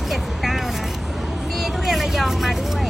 อยเจ็ดสิบเก้านะมีทุเรียนระยองมาด้วย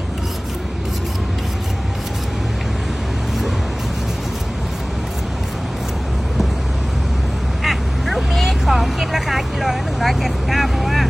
อะ ลูกนี้ของคิดราคากิโลละหนึ่งร้อยเจ็ดสิบเก้าเพราะว่า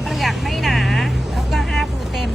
เปลือกไม่หนา แล้วก็ห้าภูเต็ม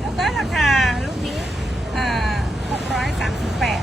แล้วก็ราคาลูกนี้อ่าหกร้อยสามสิบแปด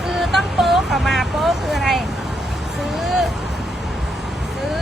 คือต้องโป๊กออกมาโป๊กคืออะไร ซื้อ ซื้อ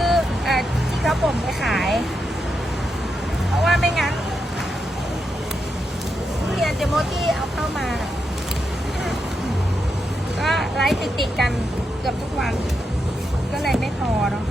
เอ่อ ที่มไปขาย เพราะว่าไม่งั้นทุเรียนเจโมที่เอาเข้ามา ก็ไลฟ์ติดติดๆกันเกือบทุกวัน ก็เลยไม่พอเนาะ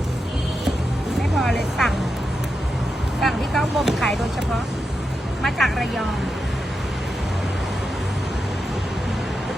ไม่พอเลยสั่ง สั่งที่เขาบ่มขายโดยเฉพาะ มาจากระยอง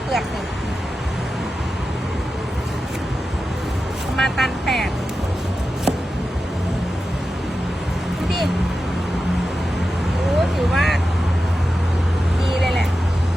เปลือกเลยประมาตันแปดดิโอ้ถือว่า ดีเลยแหละ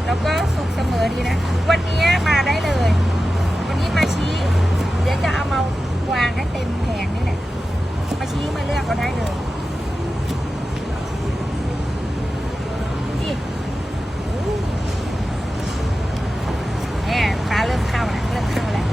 แล้วก็สุกเสมอดีนะ วันนี้มาได้เลย วันนี้มาชี้ เดี๋ยวจะเอามาวางให้เต็มแผงนี่แหละ มาชี้มาเลือกก็ได้เลยดูดิโอ้แหมลูกค้าเริ่มเข้าแล้วเริ่มเข้าแล้ว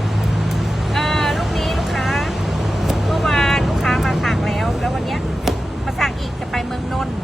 เอ่อลูกนี้ลูกค้าเมื่อวานลูกค้ามาสั่งแล้ว แล้ววันเนี้ยมาสั่งอีกจะไปเมืองนนท์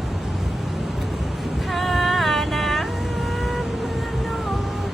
ท่าน้ำเมืองนนท์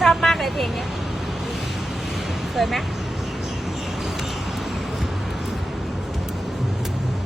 ชอบมากเลยเพลงเนี้ย สวยไหม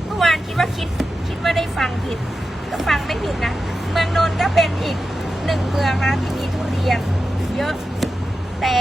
เมื่อวานคิดว่าคิดคิดว่าได้ฟังผิด ก็ฟังไม่ผิดนะ เมืองนนท์ก็เป็นอีกหนึ่งเมืองนะที่มีทุเรียนเยอะ แต่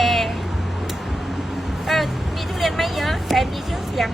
เออมีทุเรียนไม่เยอะ แต่มีชื่อเสียง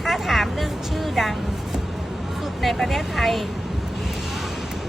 ถ้าถามเรื่องชื่อดังสุดในประเทศไทย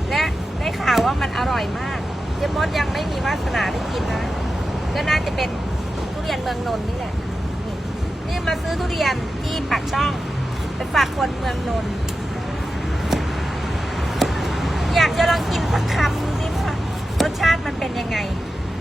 และได้ข่าวว่ามันอร่อยมากเจมดยังไม่มีวาสนาได้กินนะ ก็น่าจะเป็น เรียนเมืองนนท์นี่แหละนี่นี่มาซื้อทุเรียนที่ปากช่อง ไปฝากคนเมืองนนท์อยากจะลองกินสักคำดูสิว่ารสชาติมันเป็นยังไง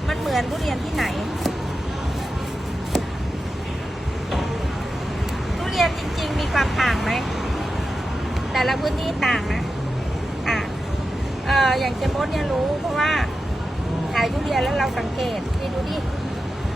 มันเหมือนทุเรียนที่ไหน ทุเรียนจริง ๆ มีความต่างไหม แต่ละพื้นที่ต่างนะอะเอ่ออย่างเจมดเนี่ยรู้เพราะว่าขายทุเรียนแล้วเราสังเกตนี่ดูดิ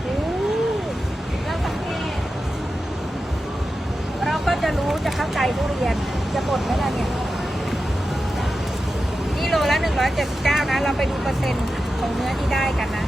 โอ้เราสังเกต เราก็ จะเข้าใจทุเรียนจะหมดไหมล่ะเนี่ยนี่โลละหนึ่งร้อยเจ็ดสิบเก้านะ เราไปดูเปอร์เซ็นต์ของเนื้อที่ได้กันนะ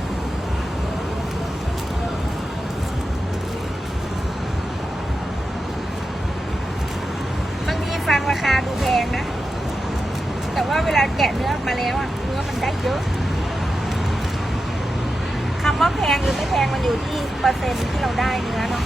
บางทีฟังราคาดูแพงนะ แต่ว่าเวลาแกะเนื้อมาแล้วอะเนื้อมันได้เยอะคำว่าแพงหรือไม่แพงมันอยู่ที่เปอร์เซ็นต์ที่เราได้เนื้อเนาะ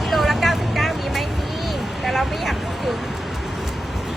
กิโลละ99มีไหมมีแต่ เราไม่อยากพูดถึง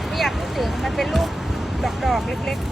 ไม่อยากพูดถึงมันเป็นลูกดอกๆเล็กๆ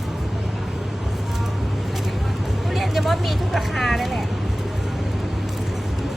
ทุเรียนจะมดมีทุกราคาเลยแหละ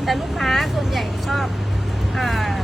แต่ลูกค้าส่วนใหญ่ชอบ อ่า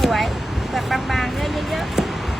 สวยๆแบบบางๆเนื้อเยอะ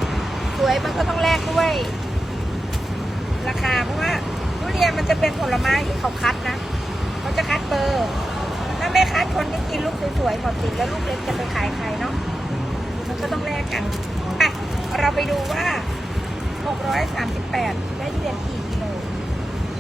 ๆสวยมันก็ต้องแลกด้วย ราคาเพราะว่าทุเรียนมันจะเป็นผลไม้ที่เขาคัดนะเขาจะคัดเบอร์ถ้าไม่คัดคนที่กินลูกสวยๆหมดสิแล้วลูกเล็กจะไปขายใครเนาะ มันก็ต้องแลกกันอะเราไปดูว่า 638 ได้ทุเรียนกี่กิโล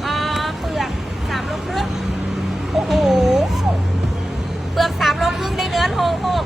อ่าเปลือก3โลครึ่งโอ้โห เปลือก3โลครึ่งได้เนื้อโลหก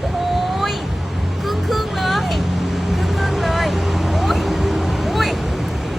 โอ้ยครึ่งครึ่งๆเลยครึ่งครึ่งๆเลยอุ้ยอุ้ย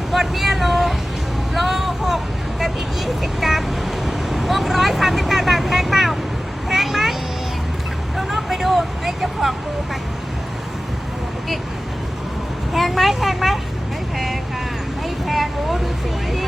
หมดเนี่ยโลโลหกกะทิยี่สิบกรัมหกร้อยสามสิบแปดบาทแพงเปล่าแพงไหมน้องๆไปดูให้เจ้าของดูไปนี่แพงไหมแพงไหม ไม่แพงค่ะ ไม่แพงโอ้ดูสีดิ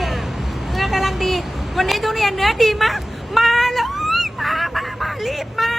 เนื้อกำลังดี วันนี้ทุเรียนเนื้อดีมาก มาเลย มามามารีบมา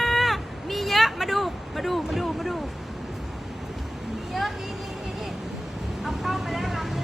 มีเยอะมา ดูมาดู มาดู มาดู มีเยอะนี่นี่นี่นี่เอาเข้ามาแล้วลำนึง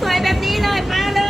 สวยๆแบบนี้เลยมาเลย